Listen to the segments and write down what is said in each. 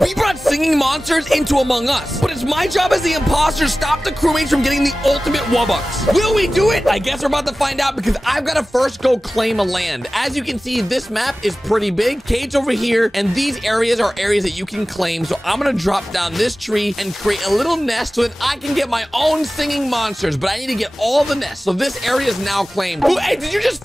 We brought singing monsters into Among Us, but it's my job as the imposter to stop the crewmates from getting the ultimate Wubbox. Will we do it? I guess we're about to find out because I've got to first go claim a land. As you can see, this map is pretty big. Kate's over here, and these areas are areas that you can claim. So I'm going to drop down this tree and create a little nest so that I can get my own singing monsters, but I need to get all the nests. So this area is now claimed. Ooh, hey, did you just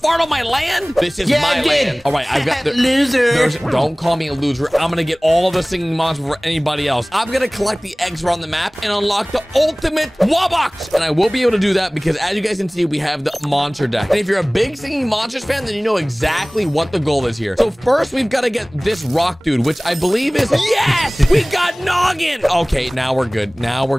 fart on my land? This is Yeah, my land. All right, I've got the... Loser. Don't call me a loser. I'm gonna get all the singing monsters for anybody else. I'm gonna collect the eggs around the map and unlock the ultimate Wubbox. And I will be able to do that because as you guys can see, we have the monster deck. And if you're a big singing monsters fan, then you know exactly what the goal is here. So first, we've got to get this rock dude, which I believe is yes. We got Noggin. Okay, now we're good. Now we're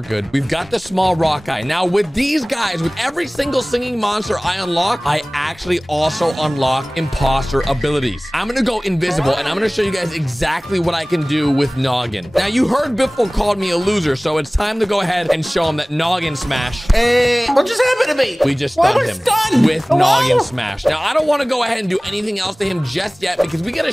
good. We've got the small rock guy. Now with these guys, with every single singing monster I unlock, I actually also unlock imposter abilities. I'm gonna go invisible and I'm gonna show you guys exactly what I can do with Noggin. Now you heard Biffle called me a loser, so it's time to go ahead and show him that Noggin Smash Hey, what just happened to me? we just stunned him stunned? with Hello? noggin smash. Now, I don't want to go ahead and do anything else to him just yet because we got to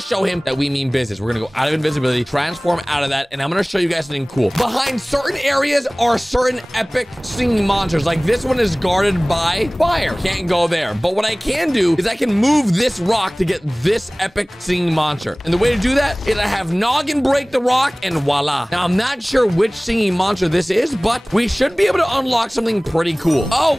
show him that we mean business. We're going to go out of invisibility, transform out of that, and I'm going to show you guys something cool. Behind certain areas are certain epic singing monsters. Like this one is guarded by fire. Can't go there. But what I can do is I can move this rock to get this epic singing monster. And the way to do that is I have noggin break the rock and voila. Now, I'm not sure which singing monster this is, but we should be able to unlock something pretty cool. Oh,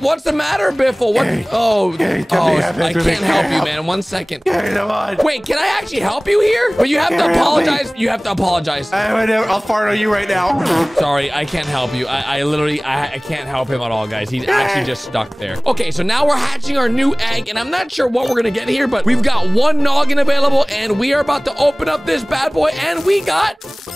what's the matter, Biffle? What? Hey. Oh, Hey, oh, I can't help you, help. man. One second. Hey, come on. Wait, can I actually help you here? But you have to apologize. You have to apologize. I would never, I'll fart on you right now. Sorry, I can't help you. I, I literally, I, I can't help him at all, guys. He's actually just stuck there. Okay, so now we're hatching our new egg, and I'm not sure what we're gonna get here, but we've got one noggin available, and we are about to open up this bad boy, and we got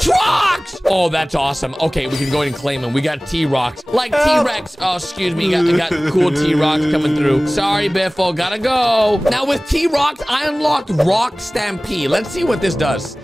T-Rox! Oh, that's awesome. Okay, we can go ahead and claim him. We got T-Rox. Like T-Rex. Oh, excuse me. Got, got cool T-Rox coming through. Sorry, Biffle. Gotta go. Now, with T-Rox, I unlocked Rock Stampede. Let's see what this does.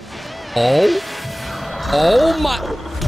Oh. Oh, my.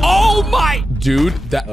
Oh, my. Dude, that...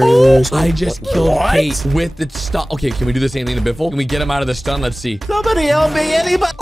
Oh, I just killed What? Kate with the stun. Okay, can we do the same thing to Biffle? Can we get him out of the stun? Let's see. Somebody help me, anybody.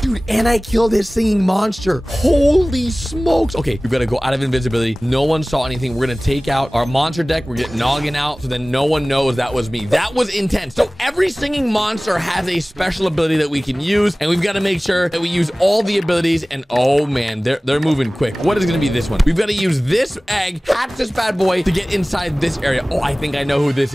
Dude, and I killed his singing monster. Holy smokes. Okay, we've got to go out of invisibility. No one saw anything. We're going to take out our monster deck. We're getting Noggin out so then no one knows that was me. That was intense. So every singing monster has a special ability that we can use, and we've got to make sure that we use all the abilities. And oh man, they're, they're moving quick. What is going to be this one? We've got to use this egg, hatch this bad boy to get inside this area. Oh, I think I know who this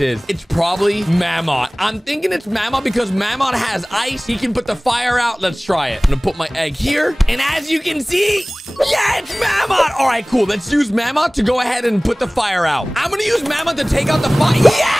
is. It's probably Mammoth. I'm thinking it's Mammoth because Mammoth has ice. He can put the fire out. Let's try it. I'm gonna put my egg here. And as you can see, yeah, it's Mammoth. All right, cool. Let's use Mammoth to go ahead and put the fire out. I'm gonna use Mammoth to take out the fire. Yes!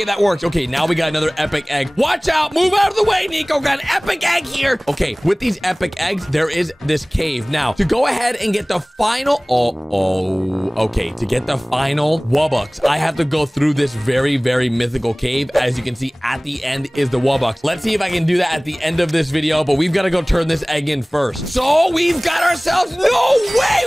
Okay, that works. Okay, now we got another epic egg. Watch out. Move out of the way, Nico. Got an epic egg here. Okay, with these epic eggs, there is this cave. Now, to go ahead and get the final... Oh, oh, okay. To get the final Wubbox, I have to go through this very, very mythical cave. As you can see, at the end is the Wubbox. Let's see if I can do that at the end of this video, but we've got to go turn this egg in first. So we've got ourselves... No way!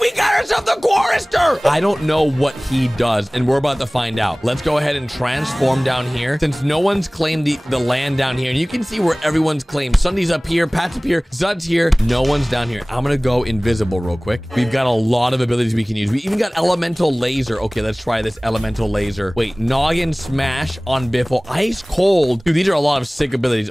We got ourselves the Chorister! I don't know what he does, and we're about to find out. Let's go ahead and transform down here. Since no one's claimed the, the land down here, and you can see where everyone's claimed. Sunny's up here, Pat's up here, Zud's here. No one's down here. I'm gonna go invisible real quick. We've got a lot of abilities we can use. We even got elemental laser. Okay, let's try this elemental laser. Wait, noggin smash on Biffle. Ice cold. Dude, these are a lot of sick abilities.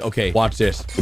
Okay, watch this.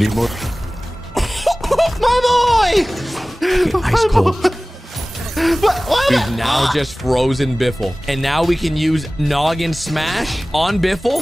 My boy. Ice cold. We've now just frozen Biffle. And now we can use Noggin Smash on Biffle.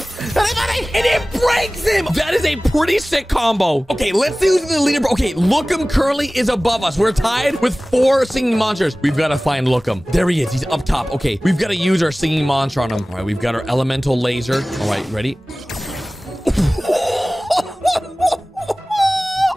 And it breaks him. That is a pretty sick combo. Okay, let's see who's in the leaderboard. Okay, Lookum currently is above us. We're tied with four singing monsters. We've got to find Lookum. There he is. He's up top. Okay, we've got to use our singing monster on him. All right, we've got our elemental laser. All right, ready?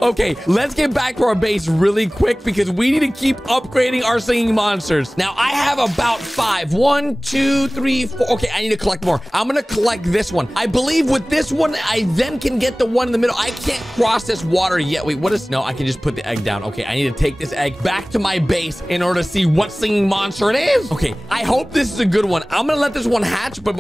Okay, let's get back to our base really quick because we need to keep upgrading our singing monsters. Now, I have about five. One, two, three, four. Okay, I need to collect more. I'm going to collect this one. I believe with this one, I then can get the one in the middle. I can't cross this water yet. Wait, what is... No, I can just put the egg down. Okay, I need to take this egg back to my base in order to see what singing monster it is. Okay, I hope this is a good one. I'm going to let this one hatch, but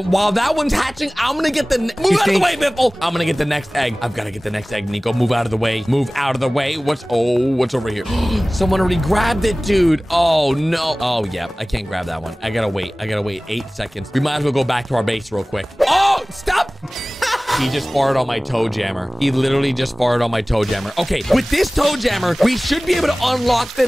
while that one's hatching, I'm going to get the... Move out of the way, Biffle. I'm going to get the next egg. I've got to get the next egg, Nico. Move out of the way. Move move out of the way. What's, oh, what's over here? Someone already grabbed it, dude. Oh, no. Oh, yeah, I can't grab that one. I gotta wait. I gotta wait eight seconds. We might as well go back to our base real quick. Oh, stop. He just farted on my toe jammer. He literally just farted on my toe jammer. Okay, with this toe jammer, we should be able to unlock the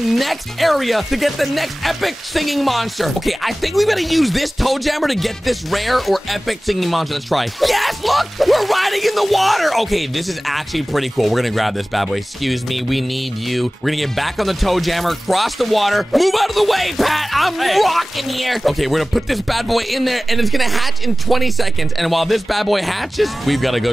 next area to get the next epic singing monster. Okay, I think we gotta use this toe jammer to get this rare or epic singing monster. Let's try. Yes, look, we're riding in the water. Okay, this is actually pretty cool. We're gonna grab this bad boy. Excuse me, we need you. We're gonna get back on the toe jammer, cross the water, move out of the way, Pat. I'm rocking here. Okay, we're gonna put this bad boy in there and it's gonna hatch in 20 seconds. And while this bad boy hatches, we've gotta go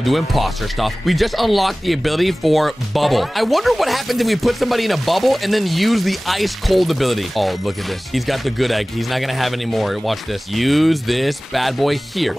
do imposter stuff. We just unlocked the ability for bubble. I wonder what happens if we put somebody in a bubble and then use the ice cold ability. Oh, look at this. He's got the good egg. He's not gonna have any more. Watch this. Use this bad boy here.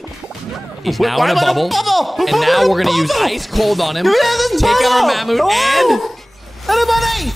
He's now in a Why in a bubble. bubble? And now we're gonna use ice cold on him. Give me this Take out our bubble. Mammott and... Oh! Anybody?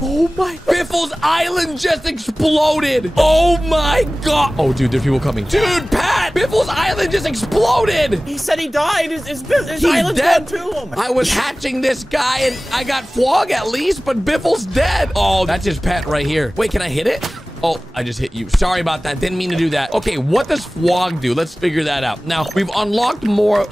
Oh my! Biffle's island just exploded! Oh my god! Oh, dude, there's people coming. Dude, Pat! Biffle's island just exploded! He said he died. His, his, his island's dead. gone too. Oh I was hatching this guy and I got Fwog at least, but Biffle's dead. Oh, that's his pet right here. Wait, can I hit it? Oh, I just hit you. Sorry about that. Didn't mean to do that. Okay, what does Fwog do? Let's figure that out. Now, we've unlocked more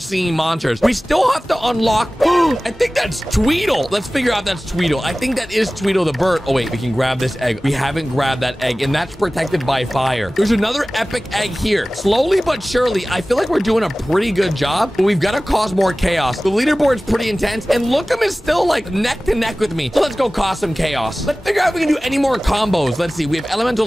singing monsters. We still have to unlock... I think that's Tweedle. Let's figure out that's Tweedle. I think that is Tweedle the bird. Oh, wait. We can grab this egg. We haven't grabbed that egg, and that's protected by fire. There's another epic egg here. Slowly but surely, I feel like we're doing a pretty good job, but we've got to cause more chaos. The leaderboard's pretty intense, and Lookum is still like neck to neck with me. So let's go cause some chaos. Let's figure out if we can do any more combos. Let's see. We have elemental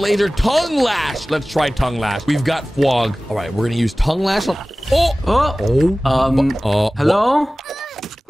laser, tongue lash. Let's try tongue lash. We've got Fwog. All right, we're gonna use tongue lash. Oh, Oh, oh, um, uh, hello?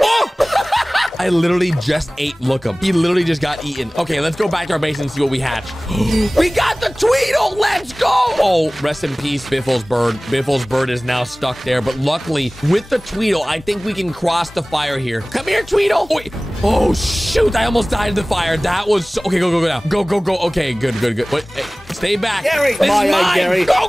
Oh! I literally just ate Lookum. He literally just got eaten. Okay, let's go back to our base and see what we hatch. we got the Tweedle! Let's go! Oh, rest in peace, Biffle's bird. Biffle's bird is now stuck there, but luckily, with the Tweedle, I think we can cross the fire here. Come here, Tweedle! Oh, wait. Oh, shoot, I almost died in the fire. That was... So okay, go, go, go now. Go, go, go. Okay, good, good, good. Wait, hey, stay back. Gary! This My is mine. Gary. Go,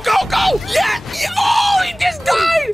go, go! Yeah! yeah. Oh, he just died!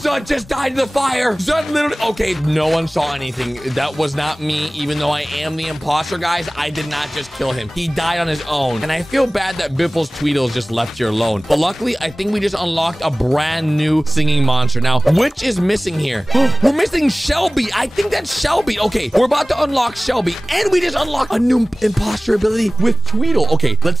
Zud just died in the fire. Zud literally... Okay, no one saw anything. That was not me, even though I am the imposter, guys. I did not just kill him. He died on his own. And I feel bad that Biffle's Tweedles just left here alone. But luckily, I think we just unlocked a brand new singing monster. Now, which is missing here? we're missing Shellbeat. I think that's Shellbeat. Okay, we're about to unlock Shellbeat. And we just unlocked a new imposter ability with Tweedle. Okay, let's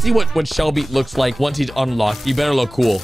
see what, what Shellbeat looks like once he's unlocked. He better look cool.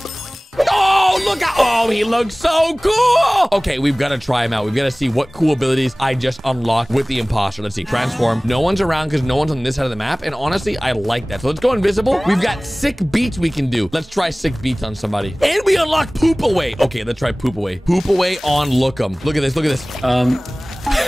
Look out. Oh, he looks so cool. Okay, we've got to try him out. We've got to see what cool abilities I just unlocked with the imposter. Let's see. Transform. No one's around because no one's on this side of the map. And honestly, I like that. So let's go invisible. We've got sick beats we can do. Let's try sick beats on somebody. And we unlock poop away. Okay, let's try poop away. Poop away on Lookum. Look at this. Look at this. Um,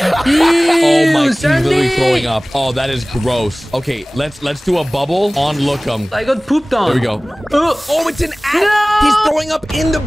Oh my, god, he's literally throwing up. Oh, that is gross. Okay, let's let's do a bubble on Lookum. I got pooped on. There we go. Oh, Oh, it's an act. No! He's throwing up in the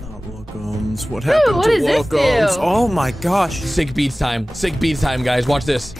Not Lookums. What happened what to does Lookums? Oh my gosh. Sick beats time. Sick beats time, guys. Watch this.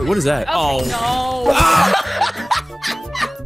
What is that? Oh, ah!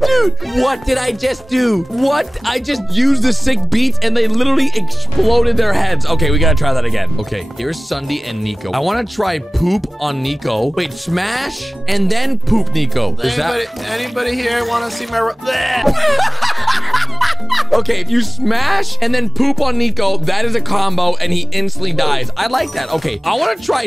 Dude, what did I just do? What? I just used the sick beats and they literally exploded their heads. Okay, we gotta try that again. Okay, here's Ssundee and Nico. I wanna try poop on Nico. Wait, smash and then poop Nico. Is Anybody, that anybody here want to see my? okay? If you smash and then poop on Nico, that is a combo and he instantly dies. I like that. Okay, I wanna try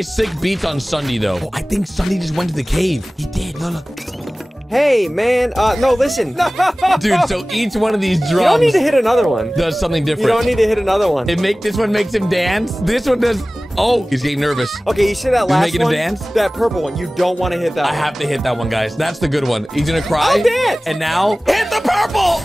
sick beats on Ssundee though. Oh, I think Ssundee just went to the cave. He did. Look, look. Hey, man. Uh, no, listen. You Dude, so each one of these drums don't need to hit another one. does something different. You don't need to hit another one. It make this one makes him dance. This one does. Oh, he's getting nervous. Okay, you see that last one. making him dance? That purple one. You don't want to hit that I one. have to hit that one, guys. That's the good one. He's gonna cry. I'll dance. And now hit the purple.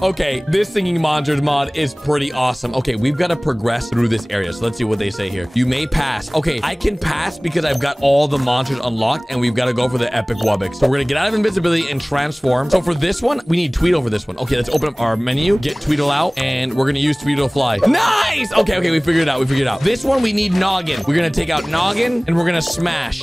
Okay, this singing monsters mod is pretty awesome. Okay, we've got to progress through this area. So let's see what they say here. You may pass. Okay, I can pass because I've got all the monsters unlocked and we've got to go for the epic Wubbox. So we're going to get out of invisibility and transform. So for this one, we need Tweedle for this one. Okay, let's open up our menu, get Tweedle out, and we're going to use Tweedle fly. Nice! Okay, okay, we figured it out. We figured it out. This one, we need Noggin. We're going to take out Noggin and we're going to smash.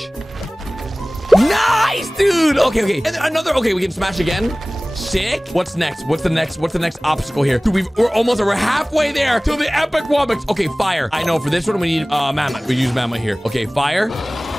Nice, dude. Okay, okay. And another. Okay, we can smash again. Sick. What's next? What's the next? What's the next obstacle here? Dude, we've, we're almost, we're halfway there to the epic Wubbox. Okay, fire. I know for this one, we need uh, Mammoth. We use Mammoth here. Okay, fire.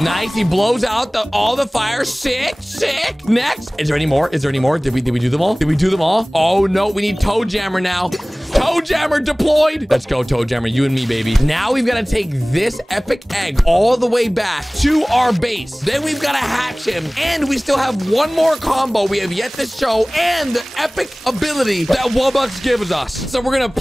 Nice. He blows out the all the fire. Sick, sick. Next. Is there any more? Is there any more? Did we did we do them all? Did we do them all? Oh no, we need Toe Jammer now. Toe Jammer deployed. Let's go, Toe Jammer. You and me, baby. Now we've got to take this epic egg all the way back to our base. Then we've got to hatch him. And we still have one more combo we have yet to show and the epic ability that Wubbox gives us. So we're going to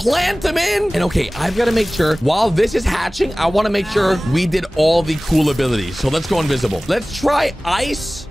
plant him in. And okay, I've got to make sure while this is hatching, I want to make sure we did all the cool abilities. So let's go invisible. Let's try ice.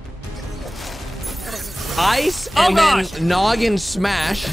Ice Oh, and gosh. then noggin smash.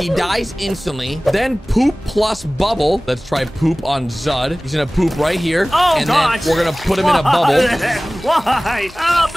He dies instantly. Then poop plus bubble. Let's try poop on Zud. He's gonna poop right here. Oh, and gosh. then we're gonna put him in a bubble. Why? Help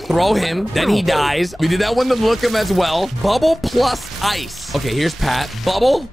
me! Throw him. Then he dies. We did that one to Lookum as well. Bubble plus ice. Okay, here's Pat. Bubble.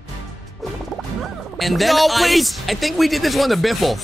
And then No, ice. please. I think we did this one to Biffle.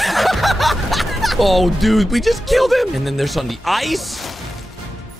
oh, dude, we just killed him. And then there's on the ice.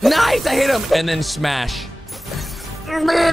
Nice, I hit him. And then smash.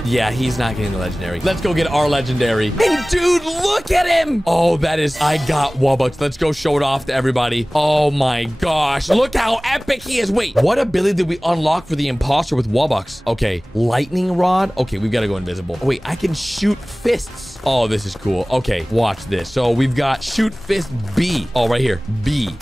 Yeah, he's not getting the legendary. Let's go get our legendary. And dude, look at him. Oh, that is, I got Wubbox. Let's go show it off to everybody. Oh my gosh. Look how epic he is. Wait, what ability did we unlock for the imposter with Wubbox? Okay, lightning rod. Okay, we've got to go invisible. Oh, wait, I can shoot fists. Oh, this is cool. Okay, watch this. So we've got shoot fist B. Oh, right here, B.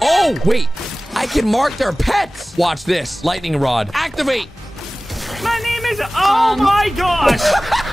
Oh, wait, I can mark their pets. Watch this, lightning rod. Activate. My Oh um, my gosh!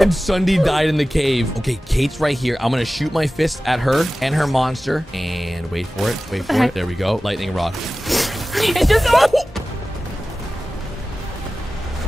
And Ssundee died in the cave. Okay, Kate's right here. I'm gonna shoot my fist at her and her monster. And wait for it. Wait for it. There we go. Lightning rod. It just.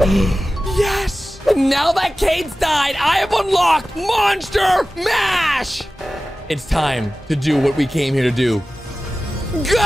Oh. Yes! Now that Kate's died, I have unlocked Monster Mash! It's time to do what we came here to do. Go!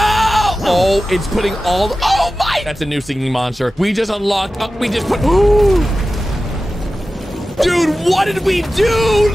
Oh, it's putting all... Oh, my... That's a new singing monster. We just unlocked... Oh, we just put... Ooh. Dude, what did we do?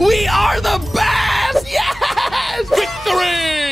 we are the best! Yes! Victory!